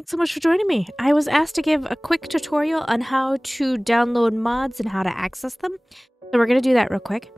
thanks so much for joining me. I was asked to give a quick tutorial on how to download mods and how to access them. So we're going to do that real quick.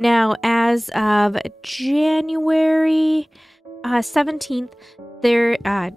Now, as of January uh, 17th, there uh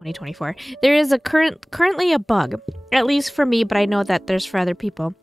2024, there is a current currently a bug, at least for me, but I know that there's for other people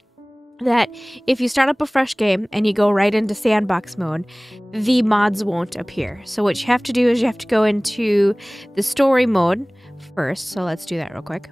that if you start up a fresh game and you go right into sandbox mode, the mods won't appear. So what you have to do is you have to go into the story mode first. So let's do that real quick.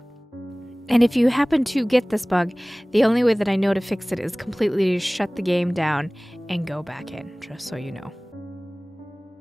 And if you happen to get this bug, the only way that I know to fix it is completely to shut the game down and go back in, just so you know.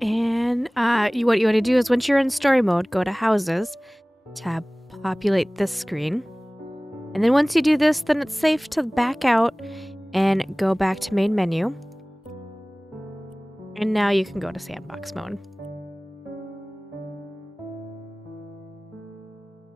And uh, you, what you want to do is once you're in story mode, go to houses, tab populate this screen. And then once you do this, then it's safe to back out and go back to main menu. And now you can go to sandbox mode.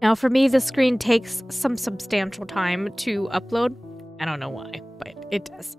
Now, for me, the screen takes some substantial time to upload. I don't know why, but it does.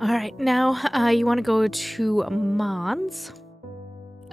All right, now uh, you want to go to mods.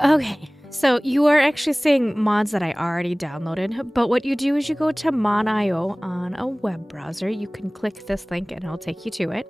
Okay, so you are actually seeing mods that I already downloaded, but what you do is you go to Mod.io on a web browser. You can click this link and it'll take you to it.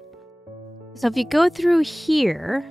So if you go through here,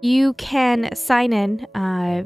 you can sign in. Uh,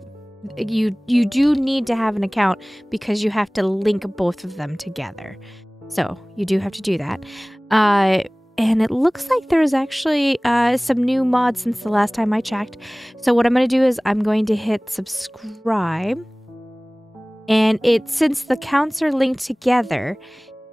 you you do need to have an account because you have to link both of them together. So you do have to do that. Uh, and it looks like there's actually uh, some new mods since the last time I checked. So what I'm going to do is I'm going to hit subscribe. And it since the counts are linked together,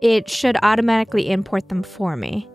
it should automatically import them for me.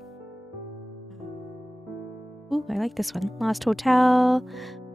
Ooh, I like this one. Lost Hotel.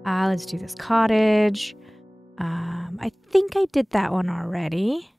Uh, let's do this cottage. Um, I think I did that one already.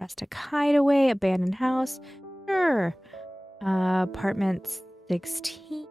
Rustic Hideaway, Abandoned House. Sure. Uh, apartment 16.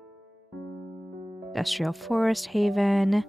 Industrial Forest Haven.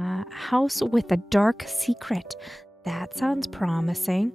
Uh, house with a dark secret. That sounds promising.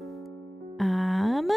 Um,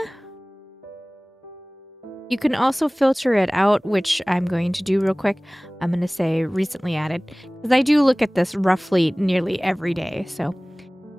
you can also filter it out, which I'm going to do real quick. I'm going to say recently added because I do look at this roughly nearly every day. So,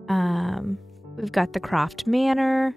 um, we've got the Croft Manor.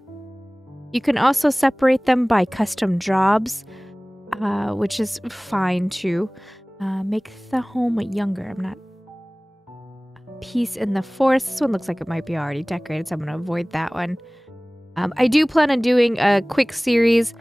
You can also separate them by custom jobs, uh, which is fine too. Uh, make the home younger. I'm not. piece in the forest. This one looks like it might be already decorated, so I'm going to avoid that one. Um, I do plan on doing a quick series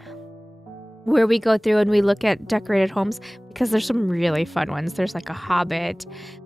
where we go through and we look at decorated homes because there's some really fun ones. There's like a Hobbit.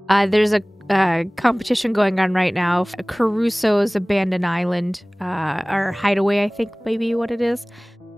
Uh, there's a, a, competition going on right now. Caruso's Abandoned Island, uh, or Hideaway, I think maybe what it is.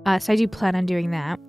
Uh, so I do plan on doing that.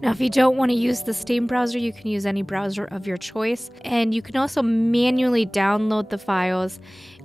Now, if you don't want to use the Steam browser, you can use any browser of your choice. And you can also manually download the files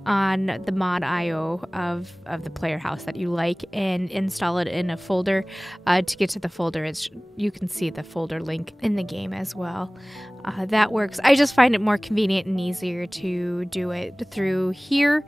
on the mod.io of, of the player house that you like and install it in a folder. Uh, to get to the folder, it's you can see the folder link in the game as well. Uh, that works. I just find it more convenient and easier to do it through here.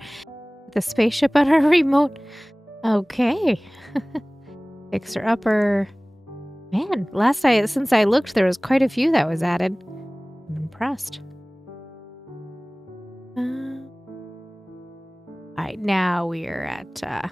The spaceship on our remote. Okay. Fixer upper. Man, last I since I looked, there was quite a few that was added. I'm impressed. Right, now we're at. Uh,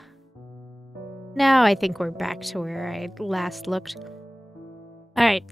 now I think we're back to where I last looked. All right,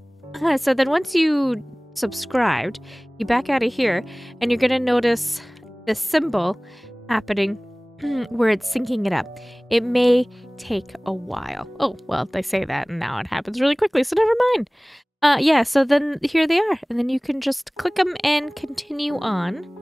uh, so then once you subscribed, you back out of here, and you're gonna notice the symbol happening where it's syncing it up. It may take a while. Oh, well, they say that and now it happens really quickly, so never mind. Uh, yeah, so then here they are. And then you can just click them and continue on.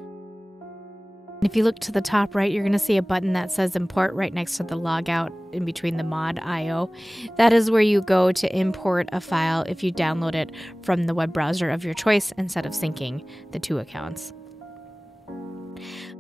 If you look to the top right, you're going to see a button that says import right next to the logout in between the mod IO. That is where you go to import a file if you download it from the web browser of your choice instead of syncing the two accounts.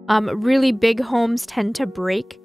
Um, really big homes tend to break.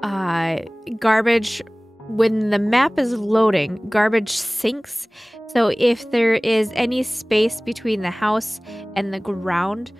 Uh, garbage, when the map is loading, garbage sinks. So if there is any space between the house and the ground,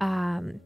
um,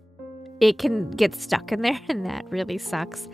it can get stuck in there, and that really sucks.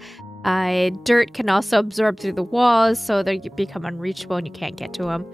Uh, dirt can also absorb through the walls, so they become unreachable and you can't get to them.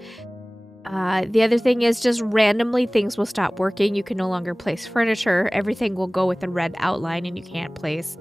Uh, the other thing is just randomly things will stop working. You can no longer place furniture. Everything will go with a red outline and you can't place.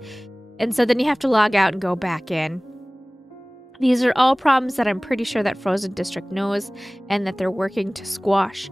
And so then you have to log out and go back in. These are all problems that I'm pretty sure that Frozen District knows and that they're working to squash.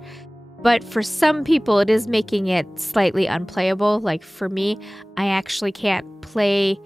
But for some people, it is making it slightly unplayable. Like for me, I actually can't play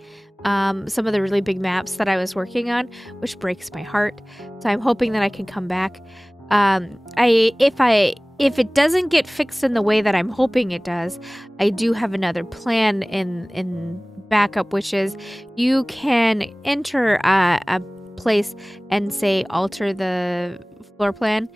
um, some of the really big maps that I was working on, which breaks my heart. So I'm hoping that I can come back. Um, I if I if it doesn't get fixed in the way that I'm hoping it does, I do have another plan in in backup, which is you can enter a, a place and say alter the floor plan.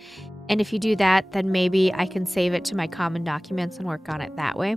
And if you do that, then maybe I can save it to my common documents and work on it that way.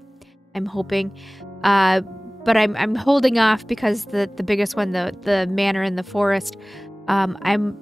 I'm hoping. Uh, but I'm I'm holding off because the the biggest one, the the manor in the forest, um, I'm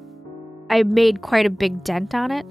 I made quite a big dent on it.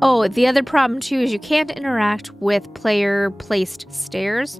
Oh, the other problem too is you can't interact with player placed stairs.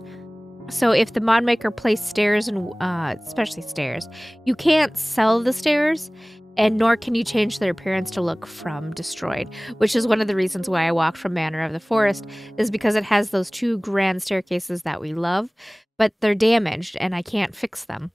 So if the mod maker placed stairs and uh, especially stairs, you can't sell the stairs and nor can you change their appearance to look from destroyed, which is one of the reasons why I walked from Manor of the Forest, is because it has those two grand staircases that we love, but they're damaged and I can't fix them.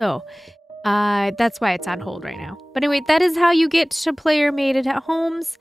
So uh, that's why it's on hold right now. But anyway, that is how you get to player made at homes.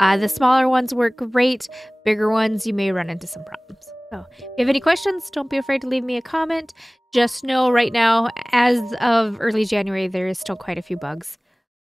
Uh, the smaller ones work great. Bigger ones, you may run into some problems. So, if you have any questions, don't be afraid to leave me a comment. Just know right now, as of early January, there is still quite a few bugs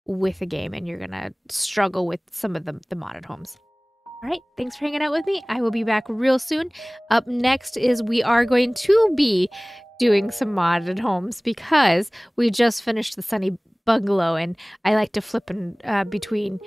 with the game, and you're going to struggle with some of the, the modded homes. All right, thanks for hanging out with me. I will be back real soon. Up next is we are going to be doing some modded homes because we just finished the Sunny Bungalow, and I like to flip in uh, between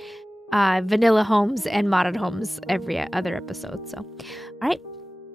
uh, vanilla homes and modded homes every other episode. So, all right,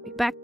be back